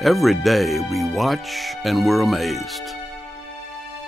Every day we watch and we're amazed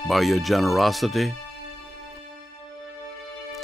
by your generosity,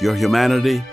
your humanity,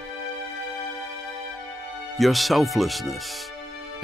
your selflessness,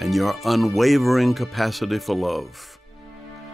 and your unwavering capacity for love.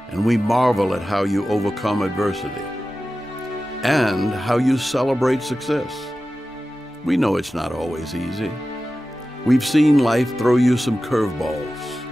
And we marvel at how you overcome adversity and how you celebrate success. We know it's not always easy. We've seen life throw you some curveballs.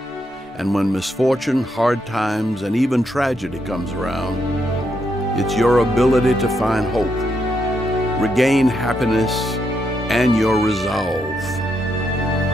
And when misfortune, hard times, and even tragedy comes around, it's your ability to find hope, regain happiness, and your resolve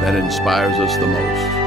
that inspires us the most.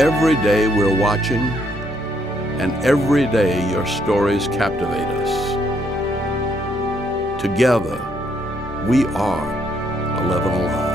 Every day we're watching, and every day your stories captivate us. Together, we are 11 Alive.